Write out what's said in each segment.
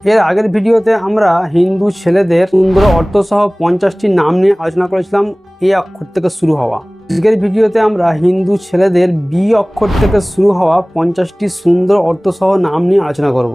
এর আগের ভিডিওতে আমরা হিন্দু ছেলেদের সুন্দর অর্থসহ পঞ্চাশটি নাম নিয়ে আলোচনা করেছিলাম এ অক্ষর থেকে শুরু হওয়া। আজকের ভিডিওতে আমরা হিন্দু ছেলেদের বি অক্ষর থেকে শুরু হওয়া পঞ্চাশটি সুন্দর অর্থসহ নাম নিয়ে আলোচনা করব।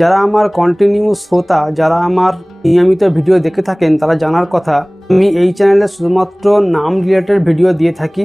যারা আমার কন্টিনিউ শ্রোতা, যারা আমার নিয়মিত ভিডিও দেখে থাকেন, তারা জানার কথা, আমি এই চ্যানেলে শুধুমাত্র নাম রিলেটেড ভিডিও দিয়ে থাকি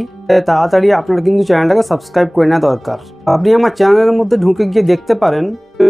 তাড়াতাড়ি আপনার কিন্তু চ্যানেলটাকে সাবস্ক্রাইব করে নেওয়া দরকার। আপনি আমার চ্যানেলের মধ্যে ঢুকে গিয়ে দেখতে পারেন,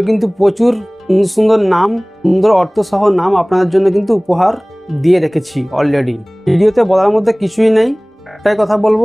কিন্তু প্রচুর সুন্দর নাম, সুন্দর অর্থসহ নাম আপনাদের জন্য কিন্তু উপহার দিয়ে রেখেছি অলরেডি ভিডিওতে বলার মধ্যে কিছুই নেই একটাই কথা বলব।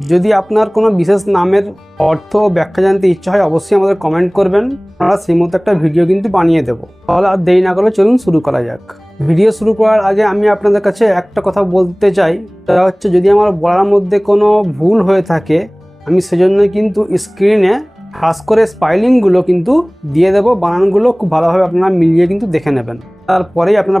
যদি আপনার কোনো বিশেষ নামের অর্থ ব্যাখ্যা জানতে ইচ্ছা হয়, অবশ্যই আমাদের কমেন্ট করবেন। আমরা সেই মতো একটা ভিডিও কিন্তু বানিয়ে দেবো। তাহলে আর দেরি না করলে চলুন শুরু করা যাক। ভিডিও শুরু করার আগে আমি আপনাদের কাছে একটা কথা বলতে চাই। সেটা হচ্ছে, যদি আমার বলার মধ্যে কোনো ভুল হয়ে থাকে, আমি সেজন্যই কিন্তু স্ক্রিনে খাস করে স্পাইলিংগুলো কিন্তু দিয়ে দেবো। বানানগুলো খুব ভালোভাবে আপনারা মিলিয়ে কিন্তু দেখে নেবেন। তারপরেই আপনার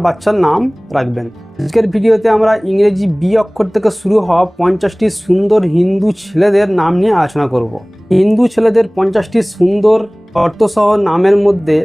বাচ্চার নাম রাখবেন। আজকের ভিডিওতে আমরা ইংরেজি বি অক্ষর থেকে শুরু হওয়া পঞ্চাশটি সুন্দর হিন্দু ছেলেদের নাম নিয়ে আলোচনা করব। হিন্দু ছেলেদের পঞ্চাশটি সুন্দর অর্থসহ নামের মধ্যে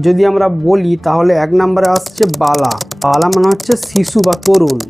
যদি আমরা বলি, তাহলে এক নম্বরে আসছে বালা। বালা মানে হচ্ছে শিশু বা তরুণ।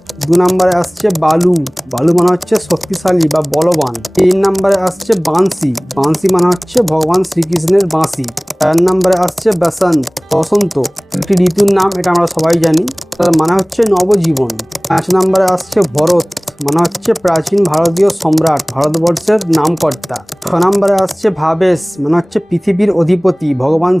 দু নম্বরে আসছে বালু। বালু মানে হচ্ছে শক্তিশালী বা বলবান। তিন নম্বরে আসছে বাঁশি। বাঁশি মানে হচ্ছে ভগবান শ্রীকৃষ্ণের বাঁশি। চার নম্বরে আসছে বসন্ত। বসন্ত। একটি ঋতুর নাম, এটা আমরা সবাই জানি। তার মানে হচ্ছে নবজীবন। পাঁচ নম্বরে আসছে ভরত। মানে হচ্ছে প্রাচীন ভারতীয় সম্রাট, ভারতবর্ষের নামকর্তা। ছ নম্বরে আসছে ভাবেশ। মানে হচ্ছে পৃথিবীর অধিপতি, ভগবান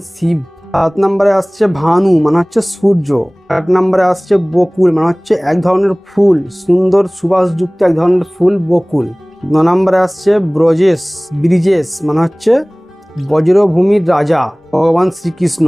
শিব। সাত নম্বরে আসছে ভানু মানে হচ্ছে সূর্য। আট নম্বরে আসছে বকুল মানে হচ্ছে এক ধরনের ফুল, সুন্দর সুবাসযুক্ত এক ধরনের ফুল বকুল। ন নম্বরে আসছে ব্রজেশ, ব্রিজেশ মানে হচ্ছে বজ্রভূমির রাজা, ভগবান শ্রীকৃষ্ণ।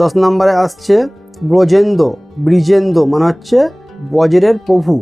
দশ নম্বরে আসছে ব্রজেন্দ্র, ব্রিজেন্দ্র মানে হচ্ছে বজ্রের প্রভু।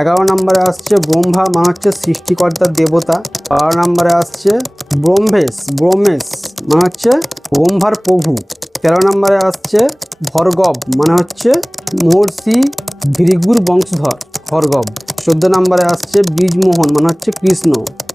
এগারো নম্বরে আসছে ব্রহ্মা মানে হচ্ছে সৃষ্টিকর্তার দেবতা। বারো নম্বরে আসছে ব্রহ্মেশ ব্রহ্মেশ মানে হচ্ছে ব্রহ্মার প্রভু। তেরো নম্বরে আসছে ভর্গব মানে হচ্ছে মহর্ষি ভৃগুর বংশধর, ভর্গব। চোদ্দ নম্বরে আসছে বীজমোহন মানে হচ্ছে কৃষ্ণ।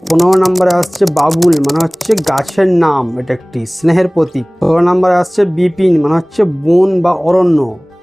পনেরো নম্বরে আসছে বাবুল মানে হচ্ছে গাছের নাম, এটা একটি স্নেহের প্রতীক। ষোলো নম্বরে আসছে বিপিন মানে হচ্ছে বন বা অরণ্য।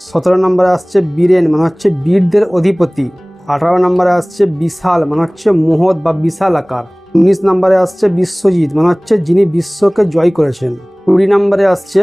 সতেরো নম্বরে আসছে বীরেন মানে হচ্ছে বীরদের অধিপতি। আঠারো নম্বরে আসছে বিশাল মানে হচ্ছে মহৎ বা বিশাল আকার। উনিশ নম্বরে আসছে বিশ্বজিৎ মানে হচ্ছে যিনি বিশ্বকে জয় করেছেন। কুড়ি নম্বরে আসছে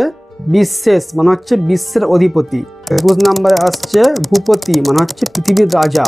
বিশ্বেষ মানে হচ্ছে বিশ্বের অধিপতি। একুশ নম্বরে আসছে ভূপতি মানে হচ্ছে পৃথিবীর রাজা।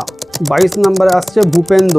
বাইশ নম্বরে আসছে ভূপেন্দ্র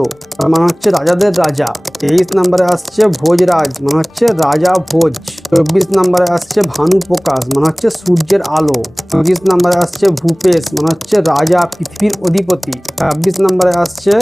মানে হচ্ছে রাজাদের রাজা। তেইশ নম্বরে আসছে ভোজরাজ মানে হচ্ছে রাজা ভোজ। চব্বিশ নম্বরে আসছে ভানু প্রকাশ মানে হচ্ছে সূর্যের আলো। চব্বিশ নম্বরে আসছে ভূপেশ মানে হচ্ছে রাজা পৃথিবীর অধিপতি। ছাব্বিশ নম্বরে আসছে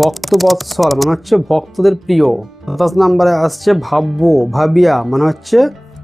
ভক্তবৎসল মানে হচ্ছে ভক্তদের প্রিয়। সাতাশ নম্বরে আসছে ভাব্য, ভাবিয়া মানে হচ্ছে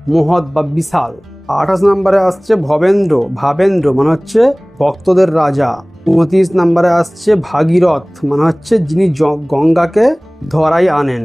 মহৎ বা বিশাল। আঠাশ নম্বরে আসছে ভবেন্দ্র, ভাবেন্দ্র মানে হচ্ছে ভক্তদের রাজা। উনত্রিশ নম্বরে আসছে ভাগীরথ মানে হচ্ছে যিনি গঙ্গাকে ধরাই আনেন,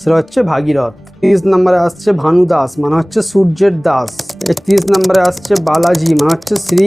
সেটা হচ্ছে ভাগীরথ। তিরিশ নম্বরে আসছে ভানুদাস মানে হচ্ছে সূর্যের দাস। একত্রিশ নম্বরে আসছে বালাজি মানে হচ্ছে শ্রী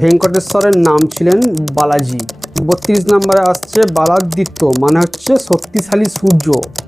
ভেঙ্কটেশ্বরের নাম ছিলেন বালাজি। বত্রিশ নম্বরে আসছে বালাদিত্য মানে হচ্ছে শক্তিশালী সূর্য।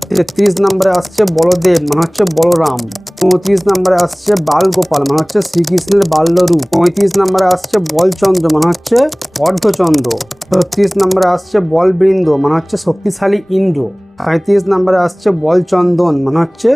তেত্রিশ নম্বরে আসছে বলদেব মানে হচ্ছে বলরাম। চৌত্রিশ নম্বরে আসছে বালগোপাল মানে হচ্ছে শ্রীকৃষ্ণের বাল্যরূপ। পঁয়ত্রিশ নম্বরে আসছে বলচন্দ্র মানে হচ্ছে অর্ধচন্দ্র ছত্রিশ নম্বরে আসছে বলবৃন্দ মানে হচ্ছে শক্তিশালী ইন্দ্র। সাঁত্রিশ নম্বরে আসছে বলচন্দন মানে হচ্ছে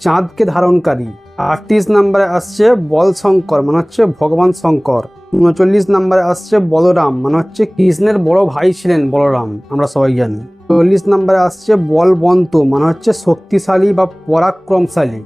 চাঁদকে ধারণকারী। আটত্রিশ নম্বরে আসছে বলশঙ্কর মানে হচ্ছে ভগবান শঙ্কর। উনচল্লিশ নাম্বারে আসছে বলরাম মানে হচ্ছে কৃষ্ণের বড় ভাই ছিলেন বলরাম, আমরা সবাই জানি। চল্লিশ নাম্বারে আসছে বলবন্ত মানে হচ্ছে শক্তিশালী বা পরাক্রমশালী।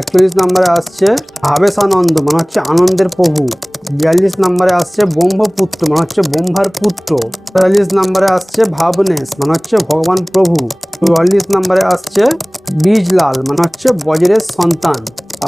একচল্লিশ নাম্বারে আসছে আবেশানন্দ মানে হচ্ছে আনন্দের প্রভু। বিয়াল্লিশ নাম্বারে আসছে ব্রহ্মপুত্র মানে হচ্ছে ব্রহ্মার পুত্র। তেতাল্লিশ নাম্বারে আসছে ভাবনেশ মানে হচ্ছে ভগবান প্রভু। চুয়াল্লিশ নাম্বারে আসছে বীজলাল মানে হচ্ছে বজ্রের সন্তান।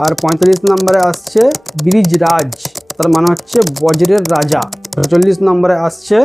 আর পঁয়তাল্লিশ নাম্বারে আসছে ব্রিজরাজ। তার মানে হচ্ছে বজ্রের রাজা। চল্লিশ নম্বরে আসছে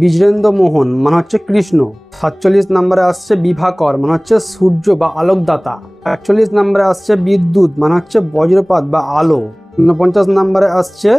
বীজেন্দ্র মোহন মানে হচ্ছে কৃষ্ণ। সাতচল্লিশ নম্বরে আসছে বিভাকর মানে হচ্ছে সূর্য বা আলোকদাতা। একচল্লিশ নম্বরে আসছে বিদ্যুৎ মানে হচ্ছে বজ্রপাত বা আলো। উনপঞ্চাশ নম্বরে আসছে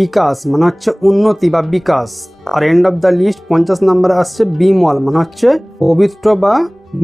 বিকাশ মানে হচ্ছে উন্নতি বা বিকাশ। আর এন্ড অফ দ্য লিস্ট পঞ্চাশ নম্বরে আসছে বিমল মানে হচ্ছে পবিত্র বা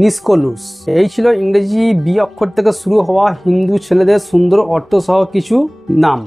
নিষ্কলুষ। এই ছিল ইংরেজি বি অক্ষর থেকে শুরু হওয়া হিন্দু ছেলেদের সুন্দর অর্থ সহ কিছু নাম।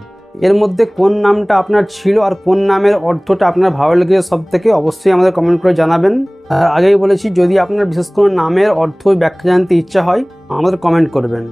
এর মধ্যে কোন নামটা আপনার ছিল আর কোন নামের অর্থটা আপনার ভালো লেগেছে সব থেকে অবশ্যই আমাদের কমেন্ট করে জানাবেন। আর আগেই বলেছি, যদি আপনার বিশেষ কোনো নামের অর্থ ব্যাখ্যা জানতে ইচ্ছা হয়, আমাদের কমেন্ট করবেন।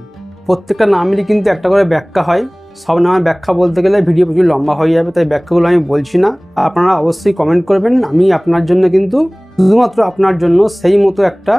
প্রত্যেকটা নামেরই কিন্তু একটা করে ব্যাখ্যা হয়। সব নামের ব্যাখ্যা বলতে গেলে ভিডিও প্রচুর লম্বা হয়ে যাবে, তাই ব্যাখ্যাগুলো আমি বলছি না। আপনারা অবশ্যই কমেন্ট করবেন, আমি আপনার জন্য কিন্তু শুধুমাত্র আপনার জন্য সেই মতো একটা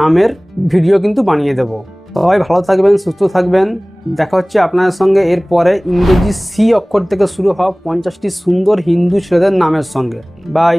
নামের ভিডিও কিন্তু বানিয়ে দেবো। সবাই ভালো থাকবেন, সুস্থ থাকবেন। দেখা হচ্ছে আপনাদের সঙ্গে এরপরে ইংরেজি সি অক্ষর থেকে শুরু হওয়া পঞ্চাশটি সুন্দর হিন্দু ছেলেদের নামের সঙ্গে। বাই।